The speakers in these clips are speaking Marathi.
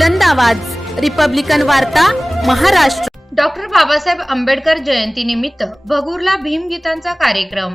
बुलंद आवाज. रिपब्लिकन वार्ता महाराष्ट्र. डॉक्टर बाबासाहेब आंबेडकर जयंतीनिमित्त भगूरला भीमगीतांचा कार्यक्रम.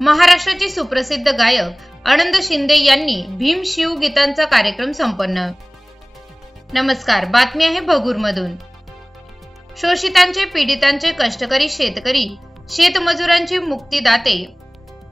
महाराष्ट्राचे सुप्रसिद्ध गायक आनंद शिंदे यांनी भीम शिव गीतांचा कार्यक्रम संपन्न. नमस्कार बातमी आहे भगूरमधून. शोषितांचे पीडितांचे कष्टकरी शेतकरी शेतमजुरांचे मुक्तीदाते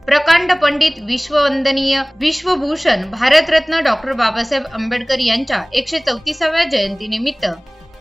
प्रकांड पंडित विश्ववंदनीय विश्वभूषण भारतरत्न डॉक्टर बाबासाहेब आंबेडकर यांच्या एकशे चौतीसाव्या जयंतीनिमित्त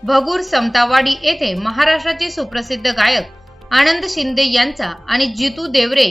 भगूर समतावाडी येथे महाराष्ट्राचे सुप्रसिद्ध गायक आनंद शिंदे यांचा आणि जितू देवरे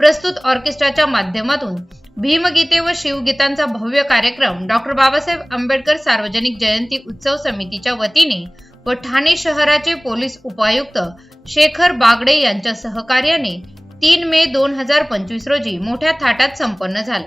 प्रस्तुत ऑर्केस्ट्राच्या माध्यमातून भीमगीते व शिवगीतांचा भव्य कार्यक्रम डॉक्टर बाबासाहेब आंबेडकर सार्वजनिक जयंती उत्सव समितीच्या वतीने व ठाणे शहराचे पोलीस उपायुक्त शेखर बागडे यांच्या सहकार्याने तीन मे दोन हजार पंचवीस रोजी मोठ्या थाटात संपन्न झाला.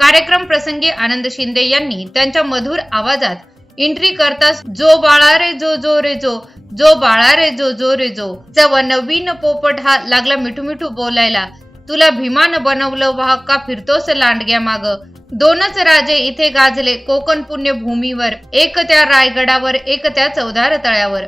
कार्यक्रम प्रसंगी आनंद शिंदे यांनी त्यांच्या मधुर आवाजात एंट्री करताच जो बाळा रे जो जो रे जो जो बाळा रे जो जो रे जो जवा नवीन पोपट हा लागला मिठू मिठू बोलायला. तुला भीमान बनवलं वाह का फिरतोस लांडग्या माग? दोनच राजे इथे गाजले कोकण पुण्य भूमीवर एक त्या रायगडावर एक त्या चौदार तळ्यावर.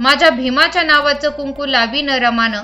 माझ्या भीमाच्या नावाचं कुंकू लावीन रमान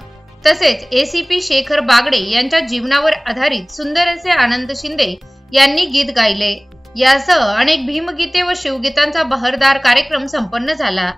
तसेच एसीपी शेखर बागडे यांच्या जीवनावर आधारित सुंदर असे आनंद शिंदे यांनी गीत गायले. यासह अनेक भीमगीते व शिवगीतांचा बहरदार कार्यक्रम संपन्न झाला.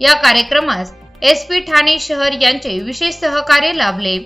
या कार्यक्रमास एस पी ठाणे शहर यांचे विशेष सहकार्य लाभले.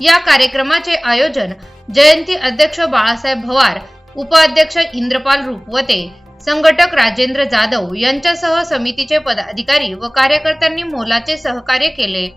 या कार्यक्रमाचे आयोजन जयंती अध्यक्ष बाळासाहेब भवार उपाध्यक्ष इंद्रपाल रुपवते संघटक राजेंद्र जाधव यांच्यासह समितीचे पदाधिकारी व कार्यकर्त्यांनी मोलाचे सहकार्य केले.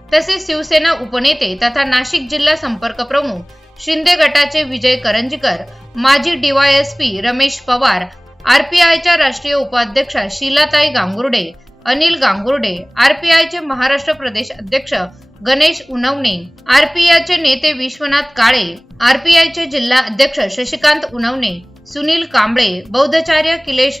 तसेच शिवसेना उपनेते तथा नाशिक जिल्हा संपर्क प्रमुख शिंदे गटाचे विजय करंजीकर माजी डीवायएसपी रमेश पवार आरपीआयच्या राष्ट्रीय उपाध्यक्षा शीलाताई गांगुर्डे अनिल गांगुर्डे आरपीआयचे महाराष्ट्र प्रदेश अध्यक्ष गणेश उनवणे आरपीआयचे नेते विश्वनाथ काळे आरपीआयचे जिल्हा अध्यक्ष शशिकांत उनवणे सुनील कांबळे बौद्धचार्य किलेश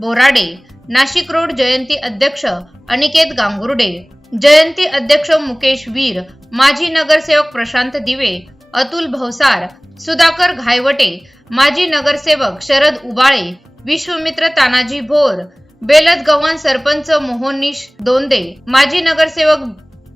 बोराडे नाशिक रोड जयंती अध्यक्ष अनिकेत गांगुर्डे जयंती अध्यक्ष मुकेश वीर माजी नगरसेवक प्रशांत दिवे अतुल भवसार सुधाकर घायवटे माजी नगरसेवक शरद उबाळे विश्वमित्र तानाजी भोर बेलद गव्हाण सरपंच मोहनीश दोंदे माजी नगरसेवक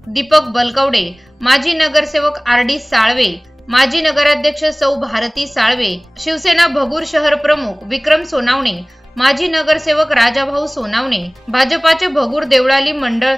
दीपक बलकवडे माजी नगरसेवक आर डी साळवे माजी नगराध्यक्ष सौ भारती साळवे शिवसेना भगूर शहर प्रमुख विक्रम सोनावणे माजी नगरसेवक राजाभाऊ सोनावणे भाजपाचे भगूर देवळाली मंडळ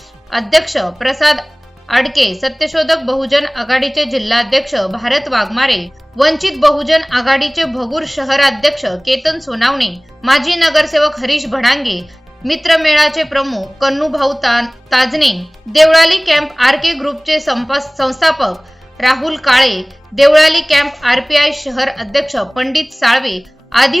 अध्यक्ष प्रसाद आडके सत्यशोधक बहुजन आघाडीचे जिल्हाध्यक्ष भारत वाघमारे वंचित बहुजन आघाडीचे भगूर शहराध्यक्ष केतन सोनावणे माजी नगरसेवक हरीश भडांगे मित्रमेळाचे प्रमुख कन्नूभाऊ ता Tajne Deolali camp R K ग्रुपचे संस्थापक राहुल काळे देवळाली कॅम्प आरपीआय शहर अध्यक्ष पंडित साळवे आदी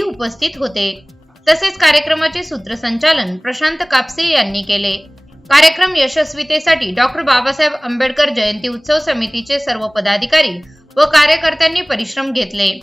उपस्थित होते. तसेच कार्यक्रमाचे सूत्रसंचालन प्रशांत कापसे यांनी केले. कार्यक्रम यशस्वीतेसाठी डॉक्टर बाबासाहेब आंबेडकर जयंती उत्सव समितीचे सर्व पदाधिकारी व कार्यकर्त्यांनी परिश्रम घेतले.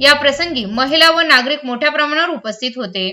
या प्रसंगी महिला व नागरिक मोठ्या प्रमाणावर उपस्थित होते.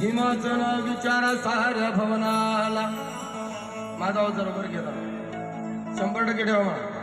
हिमाचल विचारा साऱ्या भवनाला. माझा आवाज जरा शंभर टक्के ठेवा मला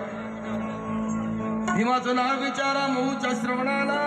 भीमाचं नाव विचारा मूच्या श्रवणाला.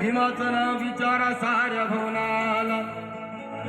भीमाचं नाव विचारा साऱ्या भवनाला.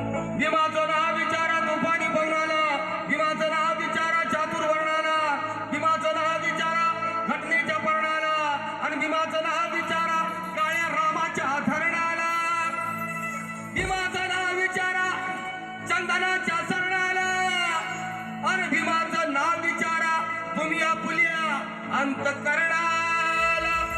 भीमाचं नाव विचारा तुफानी भवनाला भीमाचं नाव विचारा चातुर्वर्णाला भीमाचं नाव विचारा घटनेच्या पर्णाला. आणि भीमाचं नाव विचारा काळ्या रामाच्या धरणाला. भीमाचं नाव विचारा चंदनाच्या सरणाला. आणि भीमाचं नाव विचारा तुम्ही आपुल्या अंत करणार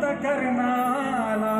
अंतकरणाला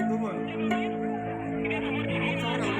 तू बोल.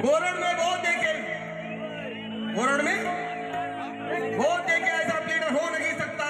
बोरड में बहुत देखे। बोरड में? बहुत देखे, ऐसा लीडर हो नहीं सकता।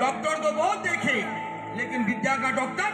डॉक्टर तो बहुत देखे, लेकिन विद्या का डॉक्टर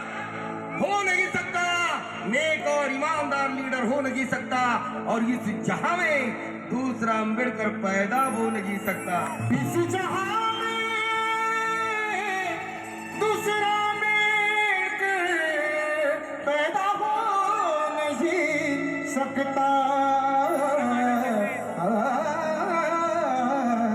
हो नहीं सकता। नेक और ईमानदार लीडर हो नहीं सकता। और इस जहाँ में दूसरा अंबेडकर पैदा हो नहीं सकता। इस जहाँ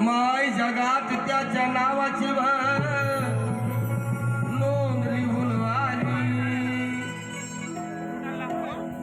माय जगात त्याच्या नावाची भर नोंद लिहून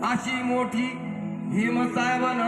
अशी मोठी भीमसाहेबान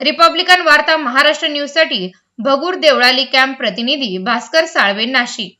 रिपब्लिकन वार्ता महाराष्ट्र न्यूजसाठी भगूर देवळाली कॅम्प प्रतिनिधी Bhaskar Salve Nashik.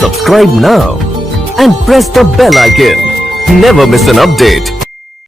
Subscribe now and press the bell icon never miss an update